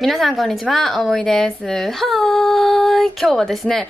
皆さんこんにちは、おいです。はーい。今日はですね、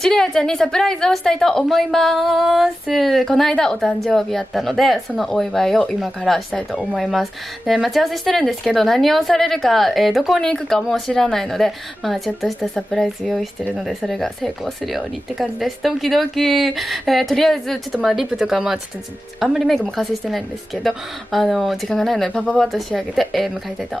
ジュリアちゃんにサプライズをしたいと思います。この間お誕生日やったので、そのお祝いを今からしたいと思います。で、待ち合わせしてるんですけど、何をされるか、えーどこに行くかもう知らないので、まあちょっとしたサプライズ用意してるので、それが成功するようにって感じです。ドキドキ。えーとりあえず、ちょっとまあリップとか、まあちょっと、あんまりメイクも完成してないんですけど、あの、時間がないのでパパパッと仕上げて、えー向かいたいと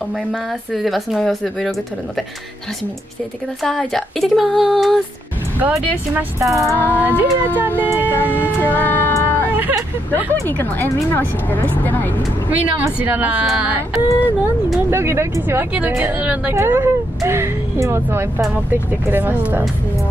思います。では、その様子 Vlog 撮るので、楽しみにしていてください。じゃあ、行ってきます。合流しました。ジュリアちゃんです。こんにちは。どこに行くの？え、みんなは知ってる？知ってない？みんなも知らない。えー、何？何？ドキドキします、ドキドキするんだけど。荷物もいっぱい持ってきてくれました。そうですよ。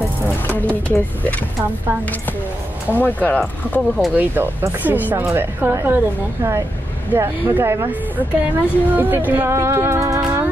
私もキャリーケースで。パンパンですよ。重いから運ぶ方がいいと学習したので。コロコロでね。はい。はいじゃあ、向かいます。向かいましょう。行ってきます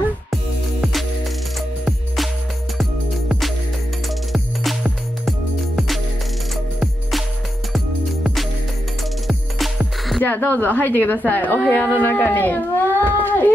じゃあ、どうぞ入ってください。お部屋の中に。やばえい。ー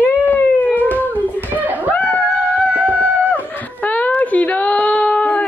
あー、広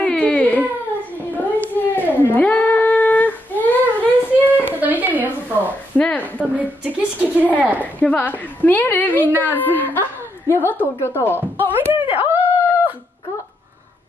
い。広いし。えいやー、嬉しい。ちょっと見てみよう外。ーねめっちゃ景色綺麗。やば見えるみんなああ、やば東京タワー。見て見てあーか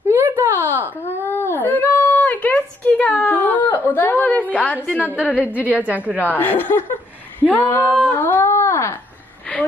見えたかすごい景色が。お台場どうですか？あってなったらねジュリアちゃんくらいいやあ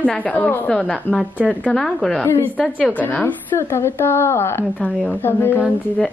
ー。なんか美味しそうな抹茶かな？これは。ピスタチオかな？美味しそう食べたい、うん食べよう。こんな感じで。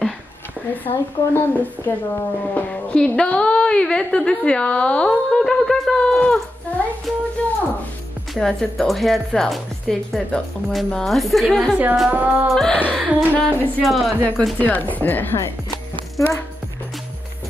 え最高なんですけど。広いベッドですよ。ほかほか最高じゃん。そうではちょっとお部屋ツアーをしていきたいと思います。行ってみましょう。なんでしょう。じゃあこっちはですね。はい。うわ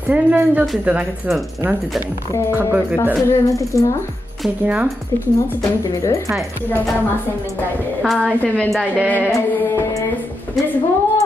洗面所って言ったらなんかちょっとなんて言ったらいい？かっこよく言ったら。バスルーム的な？的な？的な？ちょっと見てみる？はい。こちらがまあ洗面台です。はい洗面台で洗面台です。えすごい！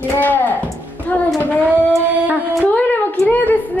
綺麗。トイレです。すあトイレも綺麗ですね。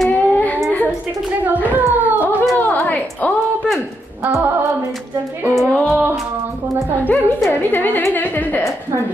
そしてこちらがお風呂。お風呂はい。オープン。あーめっちゃ綺麗おこんな感じ。え見て見て見て見て見て見て。何？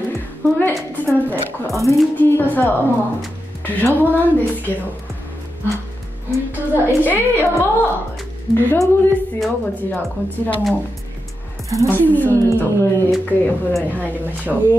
ごめんちょっと待って。これアメニティがさ、ルラボなんですけど本当だ。ええー、やば。ルラボですよ。こちら。こちらも。楽しみ。バスソルトこれでゆっくりお風呂に入りましょう。イエ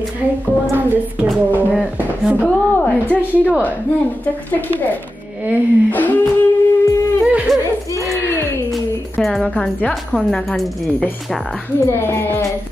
ー。イ最高なんですけど、ねすごい。めっちゃ広い。ねめちゃくちゃ綺麗。えー、嬉しい。部屋の感じはこんな感じでした。綺麗。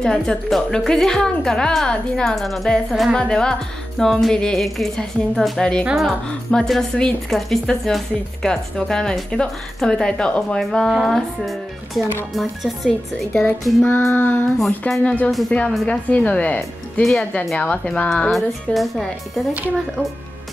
じゃあちょっと6時半からディナーなのでそれまではのんびりゆっくり写真撮ったりこの抹茶のスイーツかピスタチオのスイーツかちょっとわからないんですけど食べたいと思います。こちらの抹茶スイーツいただきます。もう光の調節が難しいのでジュリアちゃんに合わせます。よろしくください。いただきます。お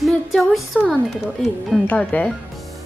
めっちゃ美味しそうなんだけどいい、うん食べて。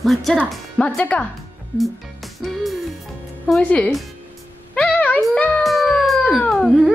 抹茶だ。抹茶か。うん。美味しい？うんう。ん。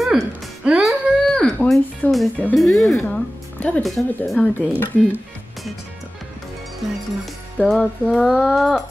美味しそうですよ皆さん食べて食べて。食べていい？いうん。ただきます。どうぞ。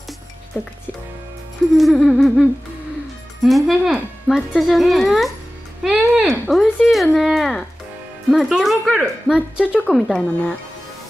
一口。うん抹茶じゃね、うん美味しいよね。抹茶抹茶チョコみたいなね。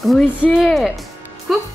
美味しい。クッ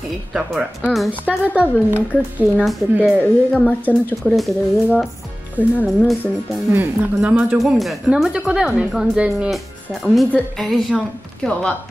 キー？したこれ。うん。下が多分ねクッキーになってて、上が抹茶のチョコレートで上がこれなのムースみたいな、ん。なんか生チョコみたいな生チョコだよね、完全に。さあお水。エディション今日は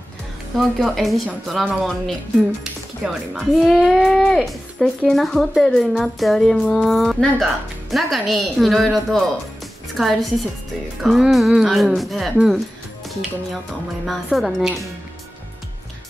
東京エディション虎ノ門にうん。来ております。イエーイ。素敵なホテルになっております。なんか中にいろいろと使える施設というか、うんうんうん。あるので、うん。聞いてみようと思います。そうだね。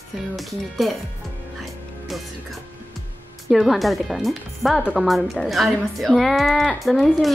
それを聞いてはいどうするか。夜ご飯食べてからね。バーとかもあるみたいです、ありますよ、ねえ。楽しみ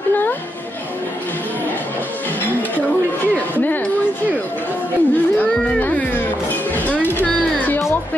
ない柔らかくない？めっちゃ美味しいね。美味しいよ。いいんこれね。美味しい幸せ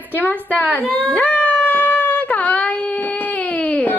がつきました。あー。かわいい。ハッ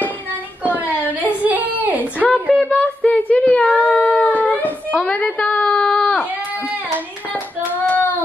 ピーバーかわいい。何これ。嬉しい。イエーイスデージュリアおめでとありがと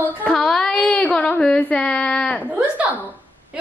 う。うかわいいこの風船。どうしたの？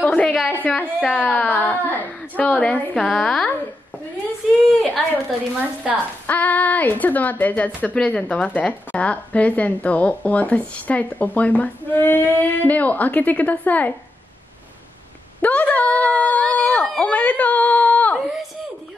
お願いしました。どうですか？愛を取りました。あーい。ちょっと待って。じゃあちょっとプレゼント待って。じゃあプレゼントをお渡ししたいと思います。ね目を開けてください。どうぞおめでとう。嬉しい。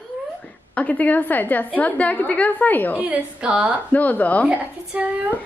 開けてください。じゃあ座って開けてくださいよ。いいですか？どうぞ。え開けちゃうよ。なんで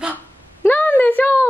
しょ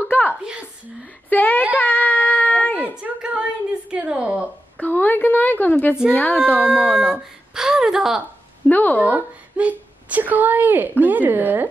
うか。ピアス？正解。超可愛いんですけど。可愛くない？このピアス似合うと思うの。パールだ。どう？めっちゃ可愛い。見える？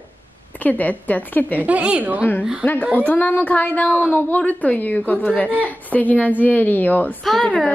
つけてじゃあつけてみて。えいいの？うん。なんか大人の階段を登るということで、素敵なジュエリーをつけパてくださ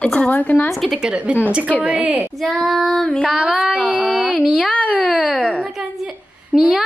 ールい可愛くない？つけてくる。めっちゃ可愛い、じゃーん見えますか？わいい。似合こんなう感じ。似合う。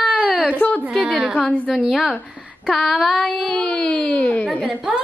今日つけてる感じと似合うかわいい。なんかねパール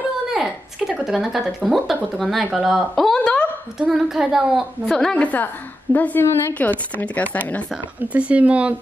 をねつけたことがなかったっていうか持ったことがないから本大人の階段を当そうなんかさ私もね今日ちょっと見てください皆さん。私も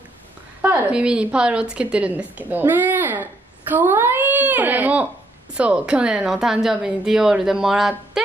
パール？ね耳にパールをつけてるんですけど、えかわいい。これもそう去年のお誕生日にディオールでもらって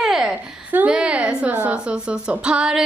でそうそうそうそうそうパール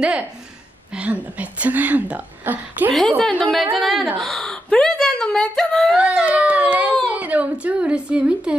で悩んだ。めっちゃ悩んだ。あプレゼントめっちゃ悩んだプレゼントめっちゃ悩んだ嬉しい。でも超嬉しい。見て。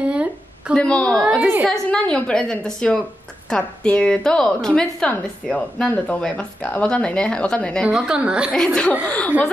かわいい。でも私最初何をプレゼントしようかっていうと決めてたんですよ、何だと思いますか？わかんないね。わかんないね、うんわかんない。えっと、お財布をね、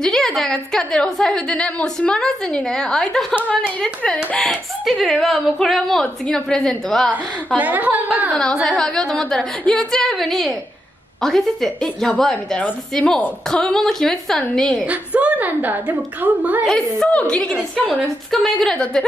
ジュリアちゃんが使ってるお財布でね、もう閉まらずにね、開いたままね、入れてたね。知っててれば、もうこれはもう次のプレゼントは、あの、コンパクトなお財布あげようと思ったら、YouTube に、あげてて、え、やばいみたいな。私もう買うもの決めてたのに、そうなんだ。でも買う前え、そう、ギリギリ。しかもね、2日目ぐらいだって、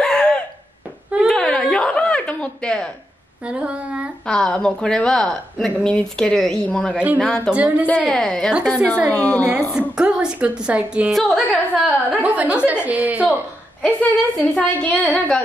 みたいな、やばいと思って。なるほどね。ああ、もうこれは、なんか身につけるいいものがいいなと思って、やったの。アクセサリーねすっごい欲しくって最近。そう、だからさ、なんか僕に載せし。たしてそう、SNS に最近、なんか、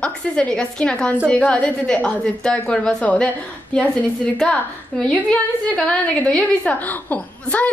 アクセサリーが好きな感じが出てて、あ、絶対これはそう。で、ピアスにするか、でも指輪にするか悩んだけど、指さ、サ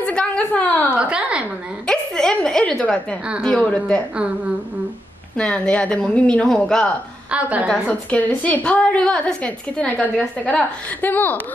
イズ感がわさ、からないもんね。S、M、L とかやってん、ディオールって。うんうんうん。悩んで、いや、でも耳の方が、合うからね。なんかそうつけれるし、パールは確かにつけてない感じがしたから、でも、このパール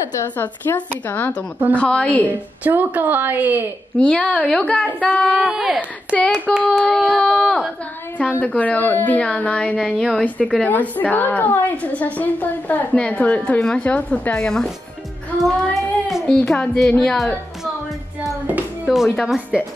やったらさ、つけやすいかなと思って。かわい。い。超かわい。い似合う。よかった。成功。ちゃんとこれをディナーの間に用意してくれましえすごいかたわいい。ちょっと写真撮りたいね撮り撮りましょう。撮ってあげます。かわい。いいい感じ似合う。うわめっちゃ嬉しい。どう？いたまして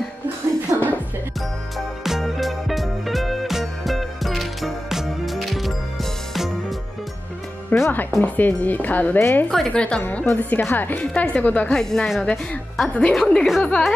これははいメッセージカードです。書いてくれたの？私がはい大したことは書いてないので後で読んでください。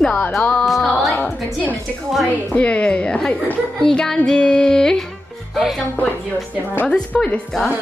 だらかわい。いめっちゃかわい。いいいやいやいやはい。いい感じ。あおちゃんっぽい字をしてます。私っぽいですか、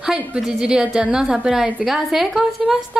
はい、無事ジュリアちゃんのサプライズが成功しました。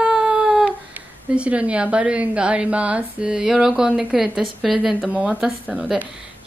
後ろにはバルーンがあります。喜んでくれたしプレゼントも渡せたので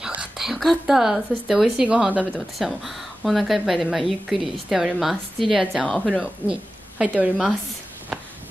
よかったよかった。そして美味しいご飯を食べて私はもうお腹いっぱいでまあゆっくりしております。ジュリアちゃんはお風呂に入っております。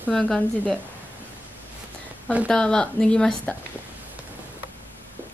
こんな感じでアウターは脱ぎました。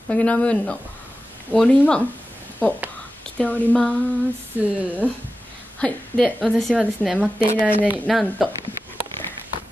マグナムーンのオールインワンを着ております。はい。で私はですね待っている間になんと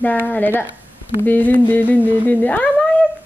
誰だ？でるんでるんでるんであーマー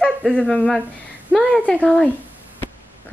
ヤ使ってまあマヤちゃんかわいい。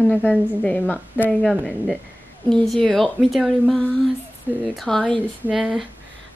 こんな感じで今大画面で。20を見ております。かわいいですね。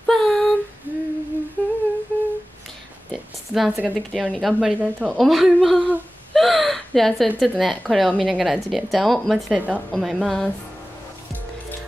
バーン。でちょっとダンスができるように頑張りたいと思います。じゃあそれちょっとねこれを見ながらジュリアちゃんを待ちたいと思います。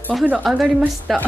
お風呂上がりました。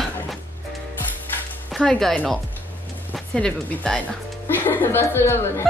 海外のセレブみたいな。バスローブね。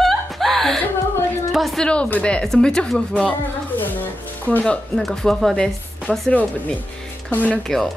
めっちゃふわふわじゃない。バスローブで。そうめっちゃふわふわ。ねこれがなんかふわふわです。バスローブに髪の毛を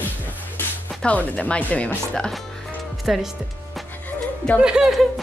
タオルで巻いてみました。二人して。頑張り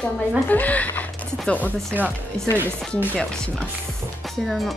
頑張ります。ちょっと私は急いでスキンケアをします。こちらの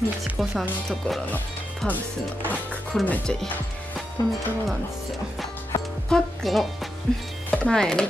みちこさんのところのパブスのパック。これめっちゃいい。トロトロなんですよ。パックの前に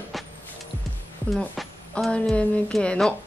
この RMK の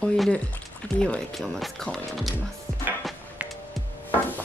オイル美容液をまず顔に塗ります。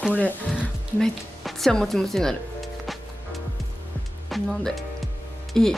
これめっちゃもちもちになる。なんでいい。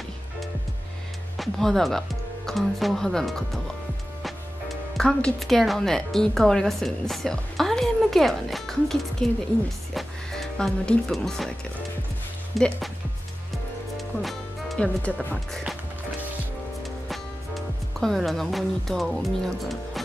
お肌が乾燥肌の方は。柑橘系のねいい香りがするんですよ。RMK はね柑橘系でいいんですよ。あのリップもそうだけど。でこの破っちゃったパック。カメラのモニターを見ながら。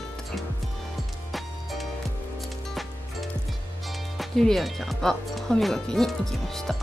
ジュリアちゃんは歯磨きに行きました。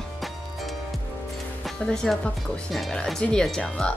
私はパックをしながらジュリアちゃんは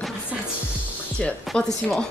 マッサーこちらで私も。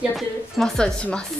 ジやってる？マッサージします。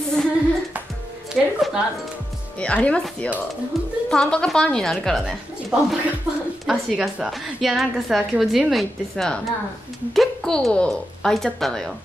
やることあるえありますよ。本当に？パンパカパンになるからね。バンバカパン足がさ。いやなんかさ今日ジム行ってさな結構空いちゃったのよ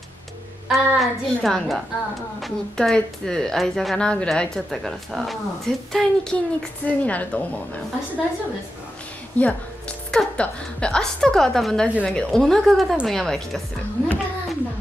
期間があーあー1ヶ月空いたかなぐらい空いちゃったからさうん。絶対に筋肉痛になると思うのよ。明日大丈夫ですか？いやきつかった。足とかは多分大丈夫だけどお腹が多分やばい気がする。お腹なんだ。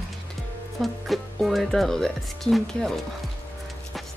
パック終えたのでスキンケアをし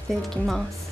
ていきます。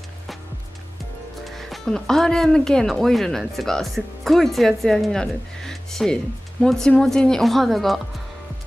この RMK のオイルのやつがすっごいツヤツヤになるしもちもちにお肌が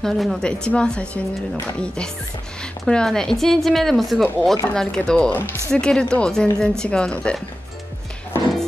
なるので一番最初に塗るのがいいです。これはね1日目でもすごいおーってなるけど続けると全然違うので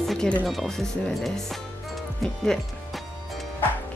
続けるのがおすすめです、はい、で化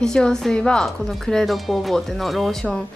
粧水はこのクレードポーボーテのローショ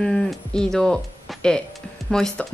ンん移動 A モイスト。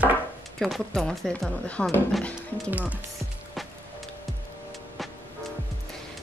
今日コットン忘れたのでハンドで。いきます。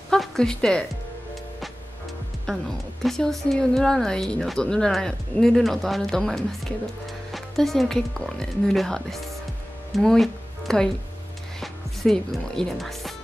パックしてあの化粧水を塗らないのと塗らない塗るのとあると思いますけど私は結構ね塗る派です。もう一回水分を入れます。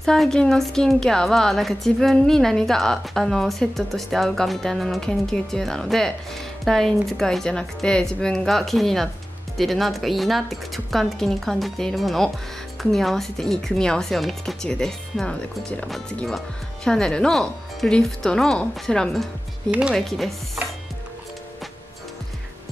最近のスキンケアはなんか自分に何があのセットとして合うかみたいなのを研究中なのでライン使いじゃなくて自分が気になっててるなとかいいなって直感的に感じているものを組み合わせていい組み合わせを見つけ中です。なのでこちらは次はシャネルのルリフトのセラム美容液です。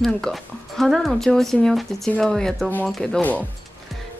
なんか肌の調子によって違うんやと思うけど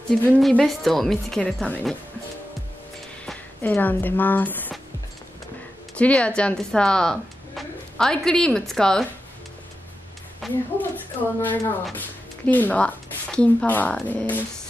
自分にベストを見つけるために選んでます。ジュリアちゃんってさアイクリーム使う？いやほぼ使わないな。クリームはスキンパワーです。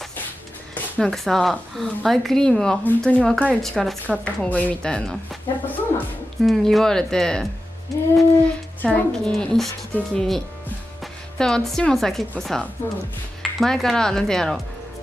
なんかさ、うん。アイクリームは本当に若いうちから使った方がいいみたいな。やっぱそうなの？うん言われて。最近意識的に。でも私もさ結構さうん。前からなんていうんやろ。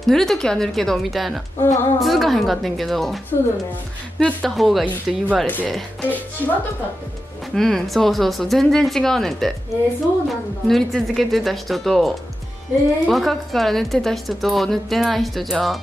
塗る時は塗るけどみたいな。うんうんうん続かへんかってんけど。そうだね。塗った方がいいと言われて。えシワとかってこと？うんそうそうそう。全然違うねんって。えー、そうなんだ。塗り続けてた人とえー、若くから塗ってた人と塗ってない人じゃ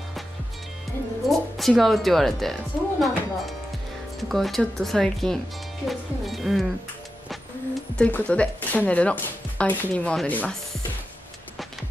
違うって言われて。そうなんだ。だからちょっと最近。気をつけないと。うん。ということでシャネルのアイクリームを塗ります。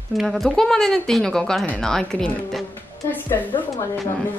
でもなんかどこまで塗っていいのか分からへんねんなアイクリームって。うん。確かにどこまでダメなの、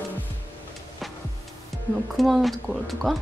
このクマのところとか？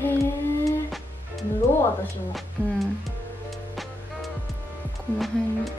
へえ塗ろう私も。うん。この辺に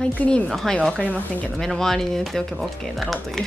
アイクリームの範囲は分かりませんけど目の周りに塗っておけば OK だろうという。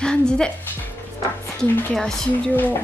感じでスキンケア終了。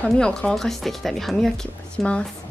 髪を乾かしてきたり歯磨きをします。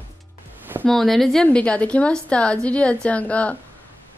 もう寝る準備ができました。ジュリアちゃんが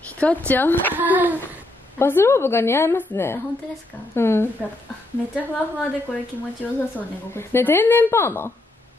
光っちゃう バスローブが似合いますね。本当ですか？うん。よかっためっちゃふわふわでこれ気持ちよさそう寝心地ね天然パーマ？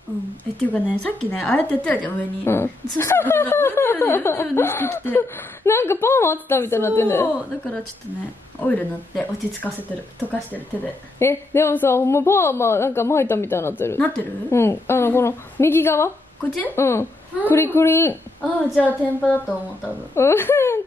うん。えっていうかねさっきねああやってやってたじゃん上に、うん。そしたらなんかうねうねうねうねしてきてなんかパーマ合ってたみたいになってんだよだからちょっとねオイル塗って落ち着かせてる溶かしてる手でえでもさほんまパーマなんか巻いたみたいになってるなってる、うんあのこの右側こっちうんクリクリンああじゃあ天パだと思う多分うん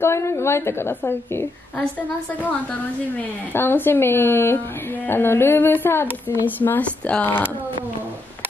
髪の毛巻いたからさっき明日の朝ごはん楽しみ楽しみあのルームサービスにしましたそ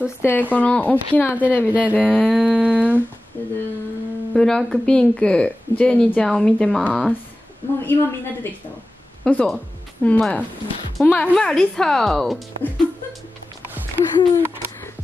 してこの大きなテレビででーブラックピンクジェニーちゃんを見てます。もう今みんな出てきたわ。嘘。ほんまやほんまやほんまやリサオ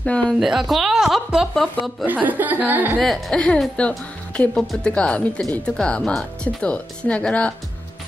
なんであこうアップアップアップアップ。はい。なんでえっと k p o p とか見たりとかまあちょっとしながら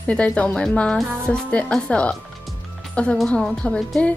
寝たいと思います。そして朝は朝ごはんを食べて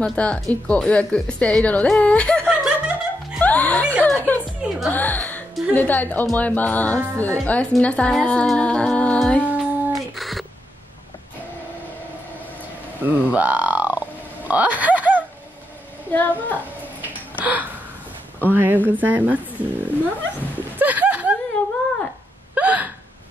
また1個予約しているので。激しいわ寝たいと思います。はい。おやすみなさおやすみなさい。うわやば。おおはようございます。やばい。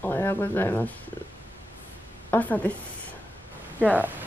おはようございます。朝です。じゃあ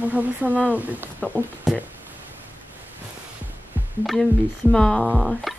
ボサボサなのでちょっと起きて。準備します。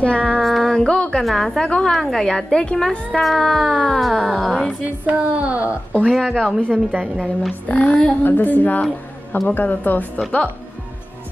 じゃーん豪華な朝ごはんがやってきました。美味しそう。お部屋がお店みたいになりました、私はアボカドトーストと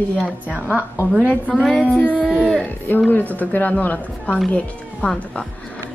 シリアちゃんはオムレツです。ヨーグルトとグラノーラとかパンケーキとかパンとか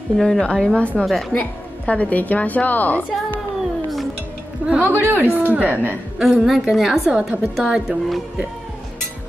いろいろありますのでね。食べていきましょう。卵料理好きだよね。うんなんかね朝は食べたいと思って。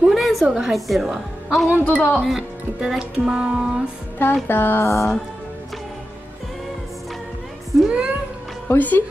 ほうれん草が入ってるわ。あ本当だ、ねいただきます。ただ。うん美味しい。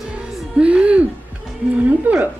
うん。何これ。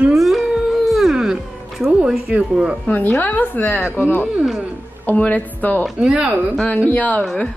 うーん超美味しいこもう似合いますねこれのうん。オムレツと。似合う？うん似合う。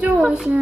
超美味しい。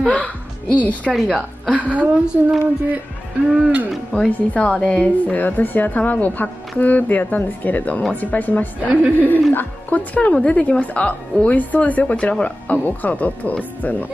いい光が。バランスの味。うん。美味しそうです、私は卵をパックでやったんですけれども失敗しました。あこっちからも出てきました。あ美味しそうですよこちらほら。アボカドトーストの。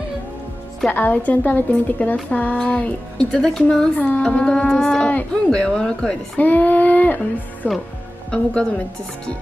じゃあ葵ちゃん食べてみてください。いただきます。アボカドトースト。あパンが柔らかいですえねー、美味しそうアボカドめっちゃ好き。ジ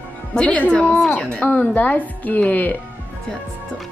ュリアちゃんも好きよね。うん大好き。いいでじゃあちょっと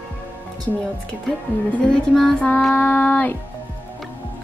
黄身をつけて。いすね。ただきます。はーい。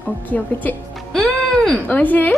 大きいお口。うん。美味しい？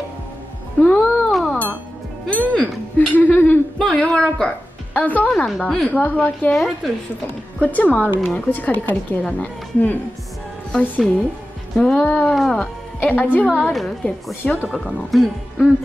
もう。うんパン柔らかい。あそうなんだ、うん。ふわふわ系？こっちもあるね。こっちカリカリ系だね。うん。美味しい？うわー。え味はある？結構。塩とかかな？うん。うん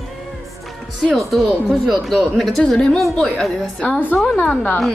塩と胡椒となんかちょっとレモンっぽい味がする。あそうなんだ、うん。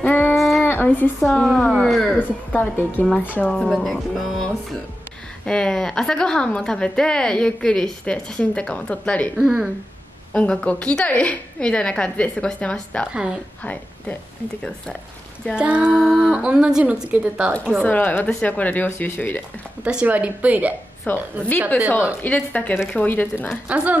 えー、美味しそう。うん。食べていきましょう。食べていきます。えー、朝ごはんも食べてゆっくりして写真とかも撮ったりうん。音楽を聴いたり みたいな感じで過ごしてました。はい。はい。で見てください。じゃじゃーん。同じのつけてたお今日。揃い。私はこれ領収書入れ。私はリップ入れそう。リップそう入れてたけど今日入れてない。あそう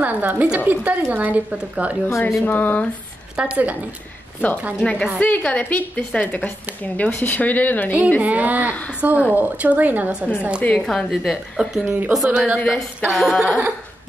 なんだ。めっちゃぴったりじゃないリップとか領収書とか。入ります2つがねそう。なんかはい。 Suica でピッてしたりとかした時に領収書入れるのにいいんですよ。ね。そう、ちょうどいい長さでうん。最高、っていう感じで。お気に入り。お揃いだった。でした。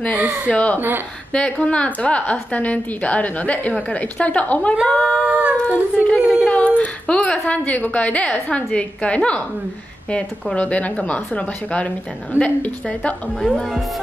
ね一緒。ね。でこの後はアフタヌーンティーがあるので今から行きたいと思います。キラキラキラキラ。ここが35階で31階の、んえー、ところでなんかまあその場所があるみたいなので行きたいと思います。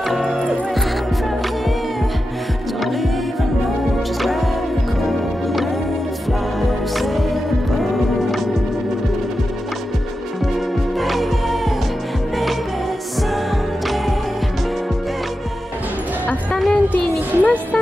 アフタヌーンティーに来ました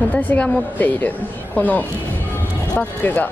私が持っているこのバッグが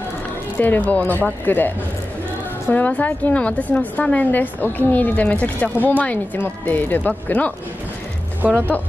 デルボーのバッグでこれは最近の私のスタメンです。お気に入りでめちゃくちゃほぼ毎日持っているバッグのところと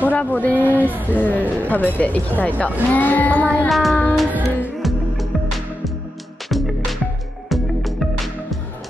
コラボです。食べていきたいと思います。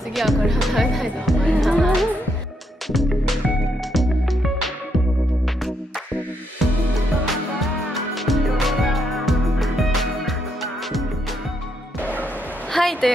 次はこれを食べたいと思います。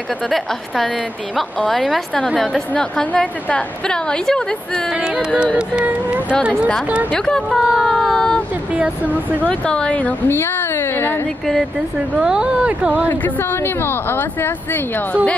いということでアフタヌーンティーも終わりましたので、私の考えてたプランは以上です。ありがとうございます。どうでした？楽しかった。よかっでピアスもすごい可愛いの。た似合う。選んでくれてすごい可愛い服装にも合わせやすいよそう。うで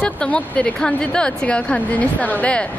ちょっと持ってる感じとは違う感じにしたので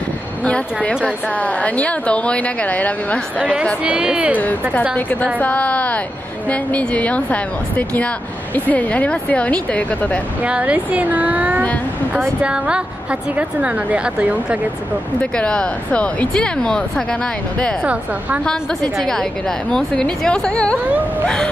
似合っててよかった。似合うと思いながら選びました。嬉しい。使ってください。ね24歳も素敵な異性になりますようにということで。いや嬉しいな。ねあおいちゃんは8月なのであと4ヶ月後。だからそう1年も差がないのでそうそう半半年違い。ぐらい。もうすぐ24歳や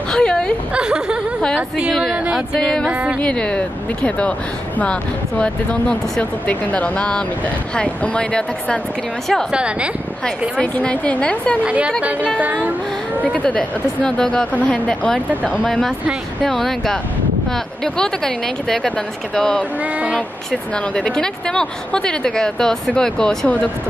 早い。早すぎる。あっという間だね。あっという間すぎる。だけどまあそうやってどんどん年を取っていくんだろうなみたいな。はい。思い出をたくさん作りましょう。そうだね。はい素敵な一年になりますように。ありがとうございます。ということで私の動画はこの辺で終わりたいと思います、はい。でもなんかまあ、旅行とかにね来たらよかったんですけど、ね。この季節なのでできなくてもホテルとかだとすごいこう消毒と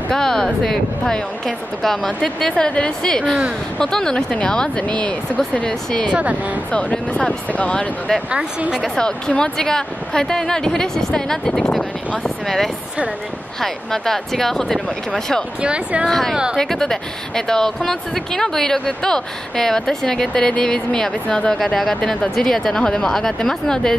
か、そういう体温検査とか、まあ、徹底されてるし、うほとんどの人に会わずに過ごせるしそうだね。そうルームサービスとかもあるので安心して。なんかそう気持ちが変えたいなリフレッシュしたいなっていう時とかにおすすめです。そうだね。はい。また違うホテルも行きましょう。行きましょう。はい、ということで、えっとこの続きの Vlog と、えー私の Get Ready With Me は別の動画で上がってるのとジュリアちゃんの方でも上がってますので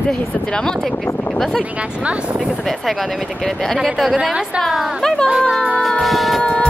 ぜひそちらもチェックしてください。お願いします。ということで最後まで見てくれてありがとうございました。ありがとうございました。バイバーイ